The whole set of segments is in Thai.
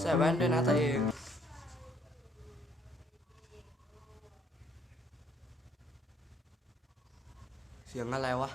ใส่แว่นด้วยนะตัวเองเสียงอะไรวะ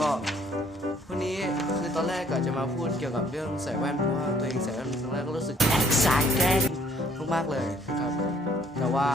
ก็วันนี้คือตอนแรกก็จะมาพูดเกี่ยวกับเรื่องใส่แว่นเพราะว่าตัวเองใส่แว่นครั้งแรกก็รู้สึก excited มากๆเลยนะครับ แต่ว่า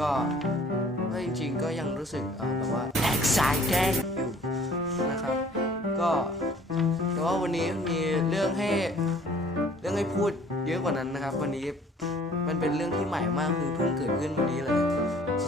ก็ก็จริงๆก็ยังรู้สึกแบบว่า excited อยู่นะครับ ก็แต่ว่าวันนี้มีเรื่องให้ เรื่องให้พูดเยอะกว่านั้นนะครับ วันนี้มันเป็นเรื่องที่ใหม่มากคือเพิ่งเกิดขึ้นวันนี้เลย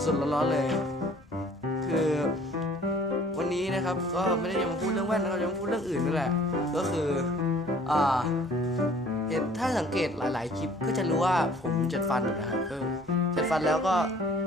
สดๆร้อนๆเลย คือวันนี้นะครับก็ไม่ได้จะมาพูดเรื่องแว่นนะครับจะมาพูดเรื่องอื่นนั่นแหละ ก็คืออ่าเห็นถ้าสังเกตหลาย ๆ คลิปก็จะรู้ว่าผมจัดฟันนะครับเออจัดฟันแล้วก็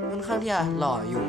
ค่อนข้างที่จะหล่ออยู่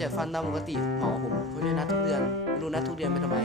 นี้ผมก็ไปจัดฟันตามปกติหมอผมเขาจะนัดทุกเดือนไม่รู้นัดทุกเดือนไปทำไม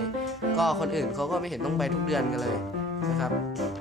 ก็คนอื่นเขาก็ไม่เห็นต้องไปทุกเดือนกันเลยนะครับ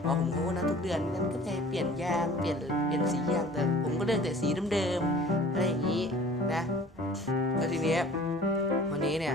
หมอผมเขาก็นัดทุกเดือนนั้นก็แค่เปลี่ยนยางเปลี่ยนเปลี่ยนสียางแต่ผมก็เลือกแต่สีเดิมๆอะไรอย่างนี้นะแล้วทีนี้วันนี้เนี่ย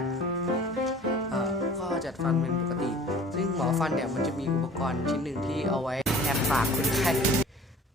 เอ่อก็จัดฟันเป็นปกติ ซึ่งหมอฟันเนี่ยมันจะมีอุปกรณ์ชิ้นหนึ่งที่เอาไว้แหกปากคนไข้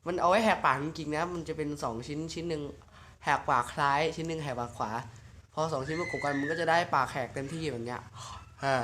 มันเอาไว้แหกปากจริงๆนะ มันจะเป็นสองชิ้นชิ้นหนึ่งแหกปากซ้าย ชิ้นหนึ่งแหกปากขวา พอสองชิ้นประกบกันมันก็จะได้ปากแหกเต็มที่แบบเนี้ยอ่า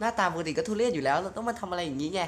หน้าตาปกติก็ทุเรศอยู่แล้วเราต้องมาทำอะไรอย่างนี้ไง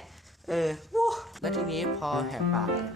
เออวู้แล้วทีนี้พอแหกปากเนี่ย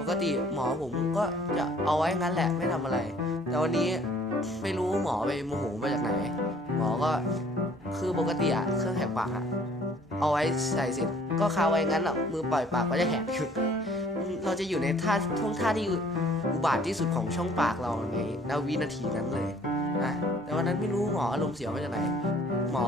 ปกติหมอผมก็จะเอาไว้งั้นแหละไม่ทำอะไร แต่วันนี้ไม่รู้หมอไปโมโหมาจากไหน หมอก็คือปกติอะเครื่องแหกปากอะเอาไว้ใส่เสร็จก็คาไว้งั้นอะมือปล่อยปากก็จะแหกอยู่เราจะอยู่ในท่าท่วงท่าที่อุบาทที่สุดของช่องปากเราในณวินาทีนั้นเลยะแต่วันนั้นไม่รู้หมออารมณ์เสียมาจากไหน หมอ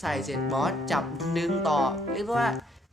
ใส่เสร็จหมอจับดึงต่อ เรียกว่า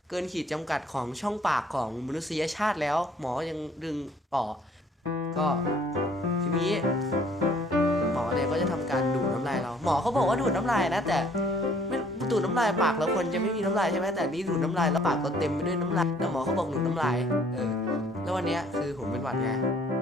เกินขีดจำกัดของช่องปากของมนุษยชาติแล้ว หมอยังดึงต่อ ก็ทีนี้หมอเนี่ยก็จะทำการดูดน้ำลายเรา หมอเขาบอกว่าดูดน้ำลายนะ แต่ไม่ดูดน้ำลายปากเราคนจะไม่มีน้ำลายใช่ไหมแต่นี่ดูดน้ำลายแล้วปากเราเต็มไปด้วยน้ำลายแล้วหมอเขาบอกดูดน้ำลายเออ แล้ววันนี้คือผมเป็นหวัดไง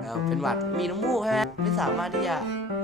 เออเป็นหวัดมีน้ำมูกใช่ไหมไม่สามารถที่จะ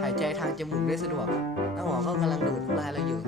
หายใจทางจมูกได้สะดวกแล้วหมอก็กำลังดูดน้ำลายเราอยู่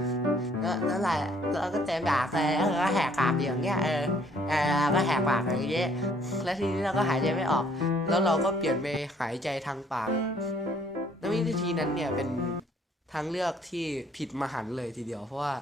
แล้วน้ำลายเราก็เต็มปากเลยแล้วก็แหกปากอย่างเงี้ยเออเออก็แหกปากอย่างเงี้ยแล้วทีนี้เราก็หายใจไม่ออก แล้วเราก็เปลี่ยนไปหายใจทางปากแล้ววิธีนั้นเนี่ยเป็นทางเลือกที่ผิดมหันต์เลยทีเดียวเพราะว่า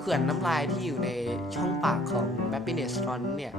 เขื่อนน้ำลายที่อยู่ในช่องปากของแบปปิเนสตรอนเนี่ย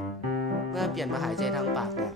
เมื่อเปลี่ยนมาหายใจทางปากเนี่ย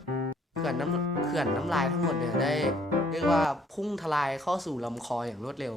เขื่อนน้ำเขื่อนน้ำลายทั้งหมดเนี่ยได้เรียกว่าพุ่งทลายเข้าสู่ลำคออย่างรวดเร็ว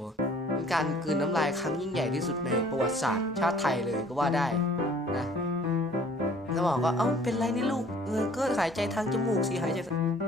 เป็นการกลืนน้ำลายครั้งยิ่งใหญ่ที่สุดในประวัติศาสตร์ชาติไทยเลยก็ว่าได้นะแล้วหมอก็เอ้าเป็นไรนี่ลูกเออก็หายใจทางจมูกสิหายใจ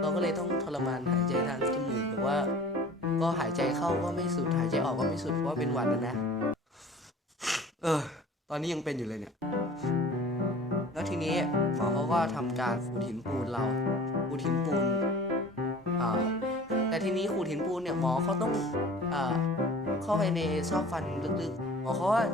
เราก็เลยต้องทรมานหายใจทางจมูกแบบว่า ก็หายใจเข้าก็ไม่สุดหายใจออกก็ไม่สุดเพราะว่าเป็นหวัดนะนะเออ ตอนนี้ยังเป็นอยู่เลยเนี่ย แล้วทีนี้ ก็ทำการขูดหินปูนเราขูดหินปูนแต่ทีนี้ขูดหินปูนเนี่ยหมอเขาต้องอเข้าไปในซอกฟันลึกๆ หมอเขาว่า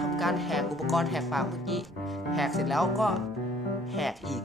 ทำการแหกอุปกรณ์แหกปากเมื่อกี้แหกเสร็จแล้วก็แหกอีก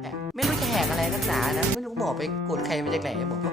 แหกไม่รู้จะแหกอะไรนักหนานะไม่รู้หมอไปกดใครมาจากไหนหมอก็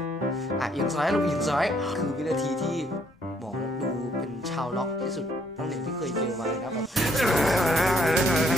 อะเอียงซ้ายลงเอียงซ้ายคือวินาทีที่หมอดูเป็นชาวล็อกที่สุดตั้งแต่ที่เคยเจอมานะแบ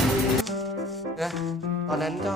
บ นะตอนนั้นก็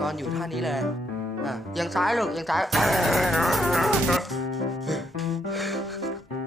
นอนอยู่ท่านี้เลยอะยังซ้ายลูกยังซ้าย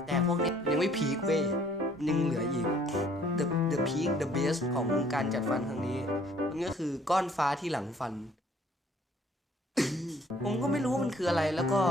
แต่พวกนี้ยังไม่พีคเว้ยยังเหลืออีก the the peak the best ของการจัดฟันครั้งนี้ มันก็คือก้อนฟ้าที่หลังฟัน ผมก็ไม่รู้ว่ามันคืออะไรแล้วก็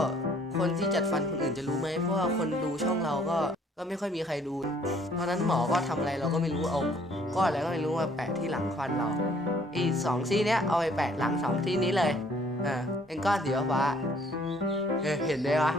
คนที่จัดฟันคนอื่นจะรู้ไหมเพราะว่าคนดูช่องเราก็ ก็ไม่ค่อยมีใครดู ตอนนั้นหมอก็ทำอะไรเราก็ไม่รู้เอาก้อนอะไรก็ไม่รู้มาแปะที่หลังฟันเรา อีสองซี่เนี้ยเอาไปแปะหลังสองซี่นี้เลยอ่าเป็นก้อนสีฟ้าเห็นไหมวะ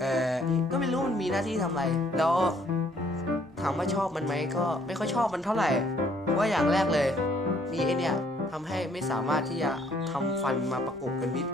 เออก็ไม่รู้มันมีหน้าที่ทำอะไร แล้วถามว่าชอบมันไหมก็ไม่ค่อยชอบมันเท่าไหร่ว่าอย่างแรกเลยมีไอเนี่ยทำให้ไม่สามารถที่จะทำฟันมาประกบกันมิด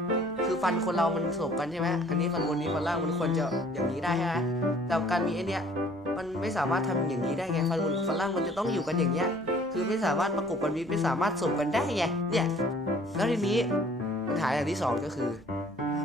คือฟันคนเรามันสบกันใช่ไหมอันนี้ฟันบนนี้ฟันล่างมันควรจะอย่างนี้ได้ใช่ไหมแต่การมีไอเนี่ยมันไม่สามารถทำอย่างนี้ได้ไงฟันบนฟันล่างมันจะต้องอยู่กันอย่างเงี้ยคือไม่สามารถประกบกันมีไม่สามารถสบกันได้ไงเนี่ยแล้วทีนี้ปัญหาอย่างที่สองก็คือ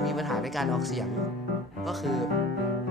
มีปัญหาในการออกเสียง ก็คือ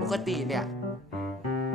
ปกติเนี่ย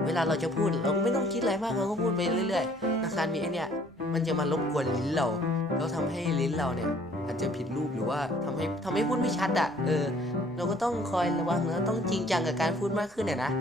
เวลาเราจะพูดเราก็ไม่ต้องคิดอะไรมากเราก็พูดไปเรื่อยๆอาการมีไอเนี่ยมันจะมารบกวนลิ้นเราแล้วทำให้ลิ้นเราเนี่ยอาจจะผิดรูปหรือว่าทำให้ทำให้พูดไม่ชัดอะเออ เราก็ต้องคอยระวังแล้วต้องจริงจังกับการพูดมากขึ้นเนี่ยนะ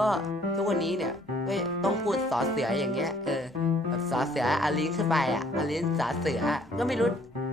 ก็ทุกวันนี้เนี่ยก็ต้องพูดสอเสืออย่างเงี้ยเออแบบสอเสืออาลิ้นขึ้นไปอะอาลิ้นสอเสือก็ไม่รู้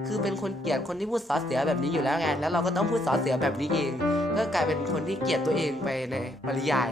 คือเป็นคนเกลียดคนที่พูดสอเสือแบบนี้อยู่แล้วไงแล้วเราก็ต้องพูดสอเสือแบบนี้เอง ก็กลายเป็นคนที่เกลียดตัวเองไปในปริยาย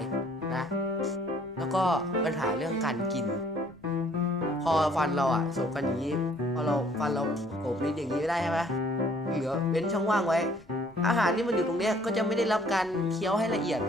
ก็ปัญหาเรื่องการกิน พอฟันเราอะสบกันอย่างนี้พอเราฟันเราโอบลิ้นอย่างนี้ไม่ได้ใช่ไหมเหลือเว้นช่องว่างไว้ อาหารที่มันอยู่ตรงเนี้ยก็จะไม่ได้รับการเคี้ยวให้ละเอียด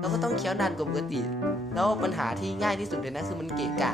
เราก็ต้องเคี้ยวนานกว่าปกติ แล้วปัญหาที่ง่ายที่สุดเลยนะคือมันเกะกะ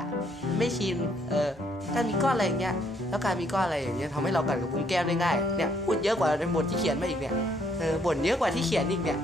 ไม่ชินเออการมีก้อนอะไรอย่างเงี้ยแล้วการมีก้อนอะไรอย่างเงี้ยทำให้เรากัดกับพุ้งแก้มได้ง่ายเนี่ยพูดเยอะกว่าในบทที่เขียนมาอีกเนี่ยเออบ่นเยอะกว่าที่เขียนอีกเนี่ย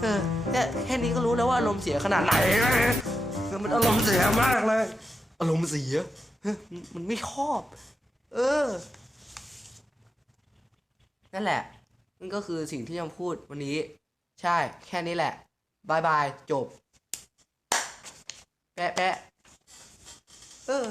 เออเนี่ยแค่นี้ก็รู้แล้วว่าอารมณ์เสียขนาดไหน มันอารมณ์เสียมากเลย อารมณ์เสียเฮ้ยมันมันไม่ชอบ เออ นั่นแหละนั่นก็คือสิ่งที่จะพูดวันนี้ ใช่ แค่นี้แหละบายบาย จบ แปะแปะเออ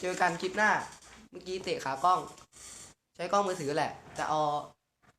เจอกันคลิปหน้า เมื่อกี้เตะขากล้อง ใช้กล้องมือถือแหละ แต่เอา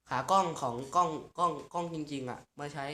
ขากล้องของกล้องกล้องกล้องจริง ๆ อะ มาใช้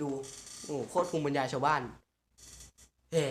ดู โอ้โหโคตรภูมิปัญญาชาวบ้านเฮ้